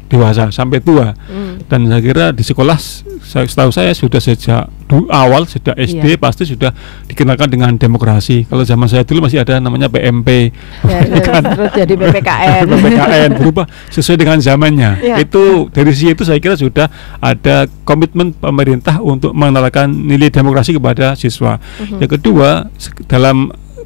dewasa, sampai tua. Hmm. Dan saya kira di sekolah saya setahu saya sudah sejak du- awal sejak SD pasti sudah dikenalkan dengan demokrasi. Kalau zaman saya dulu masih ada namanya PMP. Ya, terus, terus jadi PPKN. PPKN berubah sesuai dengan zamannya. Ya. Itu dari sisi itu saya kira sudah ada komitmen pemerintah untuk mengenalkan nilai demokrasi kepada siswa. Mhm. Yang kedua, dalam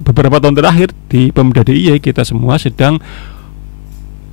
beberapa tahun terakhir di Pemuda DIY kita semua sedang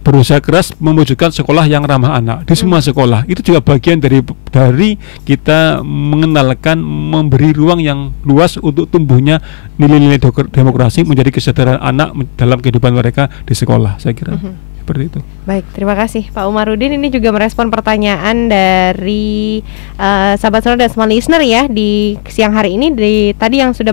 berusaha keras mewujudkan sekolah yang ramah anak di semua sekolah. Itu juga bagian dari dari kita mengenalkan memberi ruang yang luas untuk tumbuhnya nilai-nilai demokrasi menjadi kesadaran anak dalam kehidupan mereka di sekolah. Saya kira Mhm. Seperti itu. Baik, terima kasih Pak Umarudin. Ini juga merespon pertanyaan dari eh, sahabat sonora dan semua listener ya di siang hari ini. Di tadi yang sudah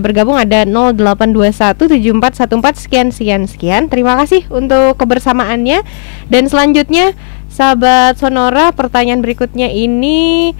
bergabung ada 08217414 sekian sekian sekian. Terima kasih untuk kebersamaannya. Dan selanjutnya sahabat sonora pertanyaan berikutnya ini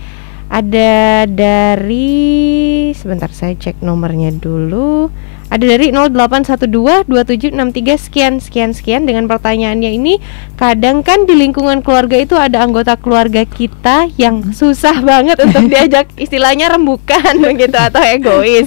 ada dari sebentar saya cek nomornya dulu. Ada dari 08122763 sekian sekian sekian dengan pertanyaannya ini kadang kan di lingkungan keluarga itu ada anggota keluarga kita yang susah banget untuk diajak istilahnya rembukan begitu atau egois.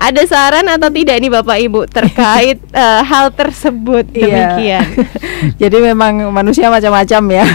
Ada saran atau tidak nih Bapak Ibu terkait eh, hal tersebut Iya. demikian. Jadi memang manusia macam-macam ya.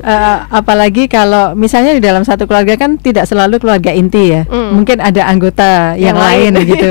Eh, apalagi kalau misalnya di dalam satu keluarga kan tidak selalu keluarga inti ya. Mm. Mungkin ada anggota yang, Yang lain lain. gitu.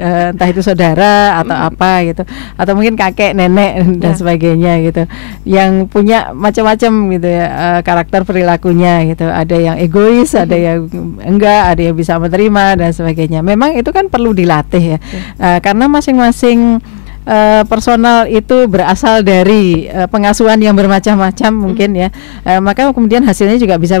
Entah itu saudara atau apa gitu. Atau mungkin kakek, nenek dan Ya. sebagainya gitu. Yang punya macam-macam gitu ya eh, karakter perilakunya gitu. Ada yang egois, ada yang enggak, ada yang bisa menerima dan sebagainya. Memang itu kan perlu dilatih ya. Eh, karena masing-masing eh, personal itu berasal dari eh, pengasuhan yang bermacam-macam mungkin ya. Eh, maka kemudian hasilnya juga bisa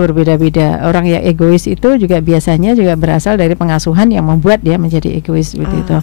berbeda-beda. Orang yang egois itu juga biasanya juga berasal dari pengasuhan yang membuat dia menjadi egois seperti Ah, itu.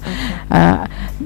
Eh,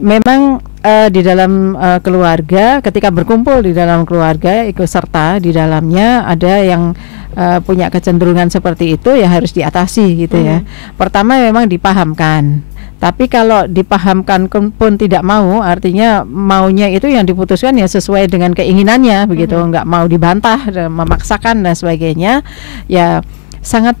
memang eh, di dalam eh, keluarga ketika berkumpul di dalam keluarga ikut serta di dalamnya ada yang eh, punya kecenderungan seperti itu ya harus diatasi gitu ya. Pertama memang dipahamkan tapi kalau dipahamkan pun tidak mau, artinya maunya itu yang diputuskan ya sesuai dengan keinginannya, begitu, Mhm. nggak mau dibantah, dan memaksakan dan sebagainya. Ya sangat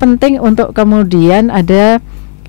penting untuk kemudian ada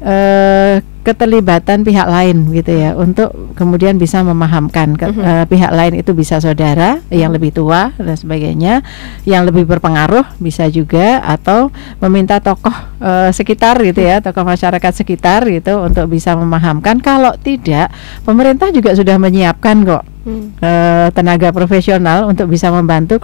uh, keterlibatan pihak lain gitu ya untuk kemudian bisa memahamkan ke, uh, pihak lain itu bisa saudara yang lebih tua dan sebagainya yang lebih berpengaruh bisa juga atau meminta tokoh uh, sekitar gitu ya tokoh masyarakat sekitar gitu untuk bisa memahamkan. Kalau tidak pemerintah juga sudah menyiapkan kok hmm. uh, tenaga profesional untuk bisa membantu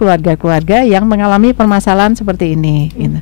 keluarga-keluarga yang mengalami permasalahan seperti ini hmm. gitu.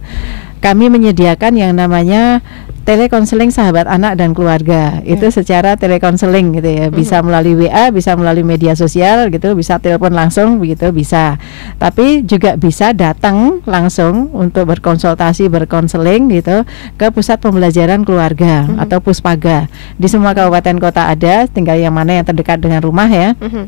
Kami menyediakan yang namanya telekonseling sahabat anak dan keluarga. Yeah. itu secara telekonseling gitu ya. Bisa melalui WA bisa melalui media sosial gitu bisa telepon langsung begitu bisa. Tapi juga bisa datang langsung untuk berkonsultasi berkonseling gitu ke pusat pembelajaran keluarga mm -hmm. atau puspaga. Di semua kabupaten kota ada tinggal yang mana yang terdekat dengan rumah ya. Mm -hmm.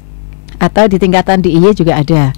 atau di tingkatan DIY juga ada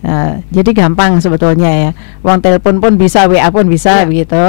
Nah, jadi gampang sebetulnya ya. Uang telepon pun bisa, WA pun bisa yeah. begitu.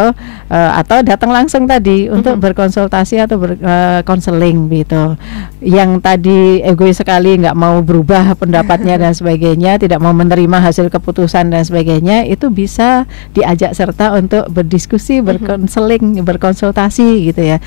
Uh, atau datang langsung tadi mm-hmm. untuk berkonsultasi atau berkonseling uh, gitu. Yang tadi egois sekali nggak mau berubah pendapatnya dan sebagainya, tidak mau menerima hasil keputusan dan sebagainya, itu bisa diajak serta untuk berdiskusi, berkonseling, berkonsultasi gitu ya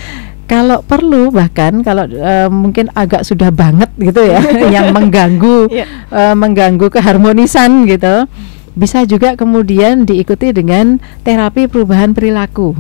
kalau perlu bahkan kalau uh, mungkin agak sudah banget gitu ya yang mengganggu yeah. Iya. uh, mengganggu keharmonisan gitu bisa juga kemudian diikuti dengan terapi perubahan perilaku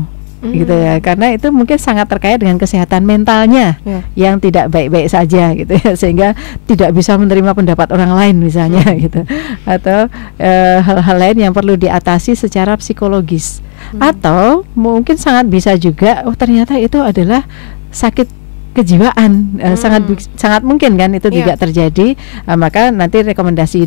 mm. gitu ya karena itu mungkin sangat terkait dengan kesehatan mentalnya yeah. yang tidak baik-baik saja gitu ya sehingga tidak bisa menerima pendapat orang lain misalnya mm. gitu atau eh, hal-hal uh, lain yang perlu diatasi secara psikologis hmm. atau mungkin sangat bisa juga oh ternyata itu adalah sakit kejiwaan uh, sangat sangat mungkin kan itu yeah. tidak terjadi uh, maka nanti rekomendasi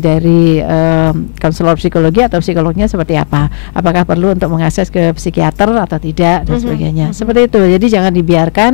dari uh, konselor psikologi atau psikolognya seperti apa apakah perlu untuk mengakses ke psikiater atau tidak dan mm-hmm. sebagainya mm -hmm. seperti itu jadi jangan dibiarkan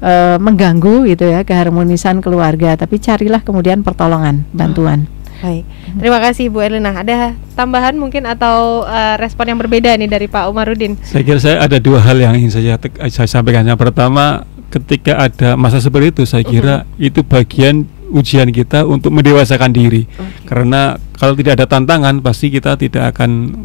uh, mengganggu gitu ya keharmonisan keluarga tapi carilah kemudian pertolongan bantuan oh. Baik, terima kasih Bu Erlina. Ada tambahan mungkin atau uh, respon yang berbeda nih dari Pak Umarudin? Saya kira saya ada dua hal yang ingin saya saya sampaikan. Yang pertama, ketika ada masa seperti itu, saya kira uh -huh. itu bagian ujian kita untuk mendewasakan diri. Okay. Karena kalau tidak ada tantangan, pasti kita tidak akan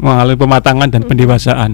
mengalami pematangan dan uh -huh. pendewasaan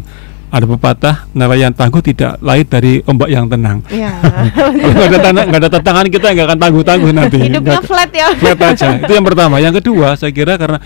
ada pepatah nelayan tangguh tidak lain dari ombak yang tenang. Iya. Kalau ada tanah, nggak ada tantangan kita nggak akan tangguh tangguh nanti. Hidupnya gak, flat ya. Flat aja. Itu yang pertama. Yang kedua, saya kira karena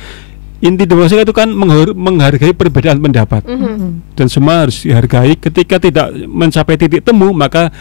inti demokrasi itu kan menghargai perbedaan pendapat mm -hmm. dan semua harus dihargai. Ketika tidak mencapai titik temu, maka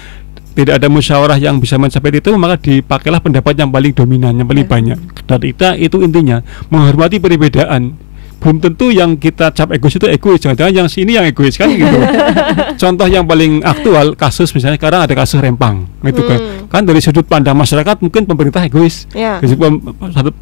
tidak ada musyawarah yang bisa mencapai titik temu, maka dipakailah pendapat yang paling dominan, yang paling yeah. banyak. Dan kita itu intinya menghormati perbedaan belum tentu yang kita cap egois itu egois. Jangan-jangan yang sini yang egois kan gitu. Contoh yang paling aktual kasus misalnya sekarang ada kasus rempang. Itu kan. Hmm. kan dari sudut pandang masyarakat mungkin pemerintah egois. Yeah. dari,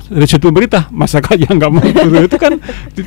dari sudut pemerintah masyarakat yang nggak mau itu kan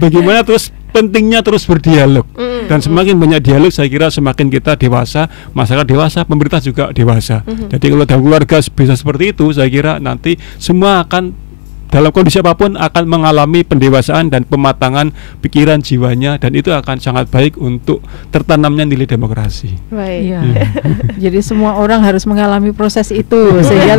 bagaimana terus pentingnya terus berdialog. Mm, dan semakin mm. banyak dialog saya kira semakin kita dewasa masyarakat dewasa pemerintah juga dewasa. Mm -hmm. jadi kalau dalam keluarga bisa seperti itu saya kira nanti semua akan dalam kondisi apa pun akan mengalami pendewasaan dan pematangan pikiran jiwanya dan itu akan sangat baik untuk tertanamnya nilai demokrasi. Baik. Ya. Jadi semua orang harus mengalami proses itu sehingga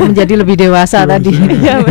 menjadi lebih dewasa tadi. Ya,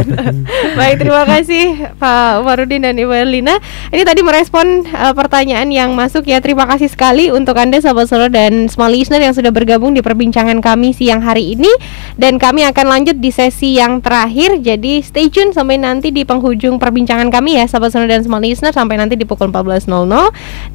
Baik, terima kasih Pak Umarudin dan Ibu Elina. Ini tadi merespon uh, pertanyaan yang masuk ya. Terima kasih sekali untuk Anda sahabat Solo dan small listener yang sudah bergabung di perbincangan kami siang hari ini dan kami akan lanjut di sesi yang terakhir. Jadi stay tune sampai nanti di penghujung perbincangan kami ya sahabat sonora dan small listener sampai nanti di pukul 14.00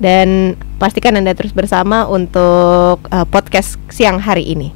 dan pastikan Anda terus bersama untuk uh, podcast siang hari ini.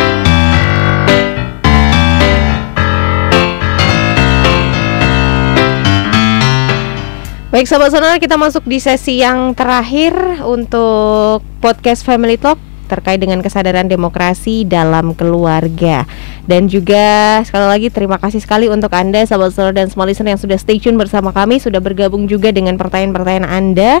Baik sahabat sonora kita masuk di sesi yang terakhir untuk podcast Family Talk terkait dengan kesadaran demokrasi dalam keluarga. Dan juga sekali lagi terima kasih sekali untuk Anda sahabat saudara dan small listener yang sudah stay tune bersama kami, sudah bergabung juga dengan pertanyaan-pertanyaan Anda.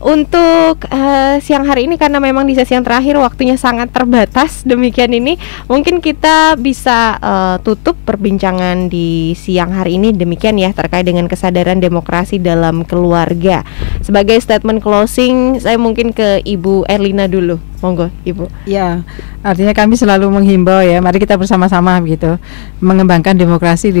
Untuk uh, siang hari ini karena memang di sesi yang terakhir waktunya sangat terbatas demikian ini mungkin kita bisa uh, tutup perbincangan di siang hari ini demikian ya terkait dengan kesadaran demokrasi dalam keluarga. Sebagai statement closing saya mungkin ke Ibu Erlina dulu. Monggo Ibu. Ya, artinya kami selalu menghimbau ya mari kita bersama-sama gitu mengembangkan demokrasi di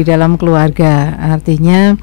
dalam keluarga. Artinya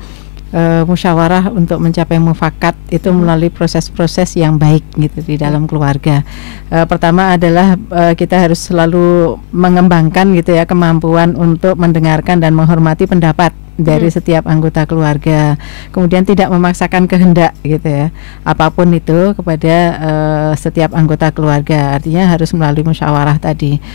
uh, musyawarah untuk mencapai mufakat itu hmm. melalui proses-proses yang baik gitu di dalam hmm. keluarga. Uh, pertama adalah uh, kita harus selalu mengembangkan gitu ya kemampuan untuk mendengarkan dan menghormati pendapat dari hmm. setiap anggota keluarga. Kemudian tidak memaksakan kehendak gitu ya. Apa pun itu kepada uh, setiap anggota keluarga. Artinya harus melalui musyawarah tadi.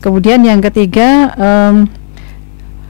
Kemudian yang ketiga um,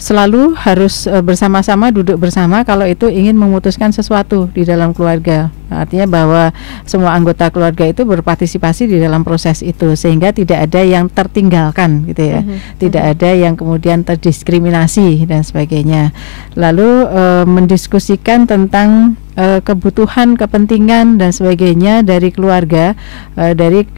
selalu harus uh, bersama-sama duduk bersama kalau itu ingin memutuskan sesuatu di dalam keluarga. Artinya bahwa semua anggota keluarga itu berpartisipasi di dalam proses itu sehingga tidak ada yang tertinggalkan gitu ya. Mm -hmm. Tidak ada yang kemudian terdiskriminasi dan sebagainya. Lalu uh, mendiskusikan tentang uh, kebutuhan, kepentingan dan sebagainya dari keluarga uh, dari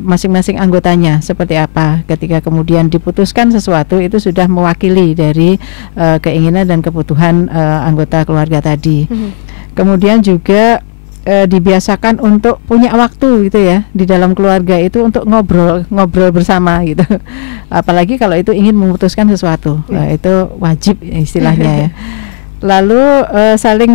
masing-masing anggotanya seperti apa. Ketika kemudian diputuskan sesuatu itu sudah mewakili dari uh, keinginan dan kebutuhan uh, anggota keluarga tadi. Mm -hmm. Kemudian juga e, dibiasakan untuk punya waktu gitu ya di dalam keluarga itu untuk ngobrol ngobrol bersama gitu apalagi kalau itu ingin memutuskan sesuatu ya. e, itu wajib istilahnya ya lalu uh, saling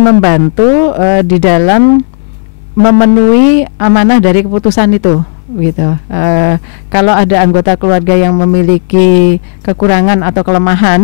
membantu uh, di dalam memenuhi amanah dari keputusan itu gitu. Uh, kalau ada anggota keluarga yang memiliki kekurangan atau kelemahan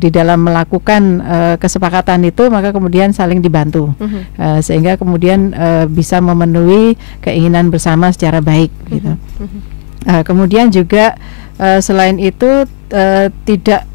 di dalam melakukan uh, kesepakatan itu, maka kemudian saling dibantu uh -huh. uh, sehingga kemudian uh, bisa memenuhi keinginan bersama secara baik. Gitu. Uh -huh. uh, kemudian juga uh, selain itu uh, tidak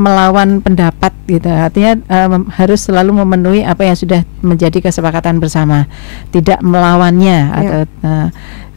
melawan pendapat gitu artinya uh, harus selalu memenuhi apa yang sudah menjadi kesepakatan bersama tidak melawannya ya. atau uh,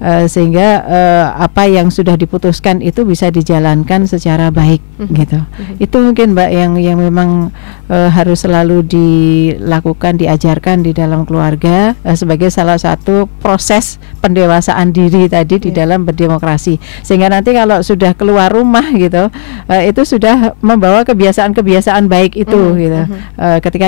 uh, sehingga uh, apa yang sudah diputuskan itu bisa dijalankan secara baik mm -hmm. gitu mm -hmm. itu mungkin mbak yang yang memang uh, harus selalu dilakukan diajarkan di dalam keluarga uh, sebagai salah satu proses pendewasaan diri tadi yeah. di iya. dalam berdemokrasi sehingga nanti kalau sudah keluar rumah gitu uh, itu sudah membawa kebiasaan-kebiasaan baik itu mm -hmm. gitu uh, ketika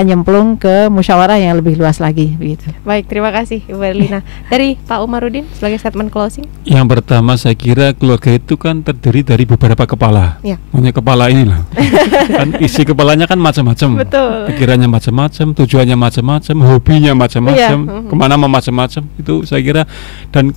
nyemplung ke musyawarah yang lebih luas lagi gitu. Baik, terima kasih Ibu Erlina. Dari Pak Umarudin sebagai statement closing. Yang pertama saya kira keluarga itu kan terdiri dari beberapa kepala. Ya. Punya kepala ini lah. kan isi kepalanya kan macam-macam. Betul. Pikirannya macam-macam, tujuannya macam-macam, hobinya macam-macam, ya. ke mana mau macam-macam. Itu saya kira dan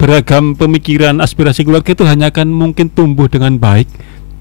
beragam pemikiran aspirasi keluarga itu hanya akan mungkin tumbuh dengan baik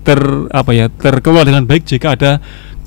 ter apa ya terkeluar dengan baik jika ada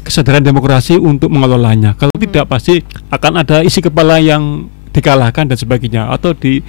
kesadaran demokrasi untuk mengelolanya. Kalau hmm. tidak pasti akan ada isi kepala yang dikalahkan dan sebagainya atau di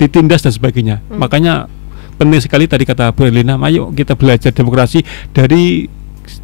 ditindas dan sebagainya. Hmm. Makanya penting sekali tadi kata Bu Elina, ayo kita belajar demokrasi dari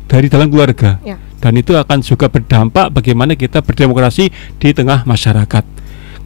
dari dalam keluarga. Ya. Dan itu akan juga berdampak bagaimana kita berdemokrasi di tengah masyarakat.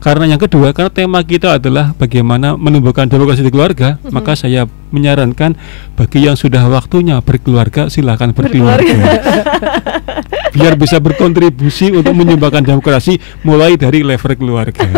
Karena yang kedua, karena tema kita adalah bagaimana menumbuhkan demokrasi di keluarga, mm-hmm. maka saya menyarankan bagi yang sudah waktunya berkeluarga, silakan berkeluarga. Biar bisa berkontribusi untuk menyumbangkan demokrasi mulai dari level keluarga.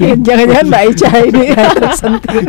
Jangan-jangan Mbak Ica ini tersentuh.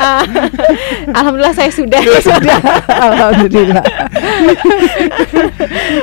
uh, Alhamdulillah saya sudah. sudah. Alhamdulillah.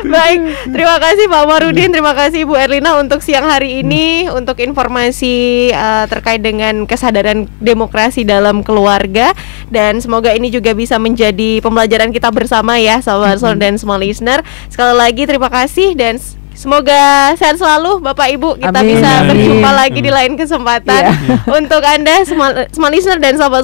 Baik, terima kasih Pak Marudin, terima kasih Bu Erlina untuk siang hari ini hmm. untuk informasi uh, terkait dengan kesadaran demokrasi dalam keluarga dan semoga ini juga bisa menjadi pembelajaran kita bersama ya sahabat hmm. dan semua listener. Sekali lagi terima kasih dan Semoga sehat selalu Bapak Ibu kita Amin. bisa berjumpa lagi di lain kesempatan. Yeah. Untuk Anda semua, semua listener dan sahabat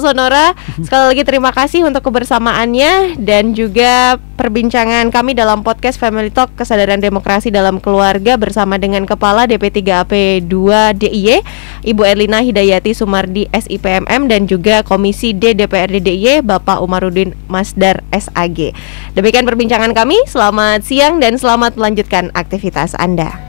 Sonora, sekali lagi terima kasih untuk kebersamaannya dan juga perbincangan kami dalam podcast Family Talk Kesadaran Demokrasi dalam Keluarga bersama dengan Kepala DP3AP2 DIY Ibu Erlina Hidayati Sumardi SIPMM dan juga Komisi D DPRD DIY Bapak Umarudin Masdar SAG. Demikian perbincangan kami. Selamat siang dan selamat melanjutkan aktivitas Anda.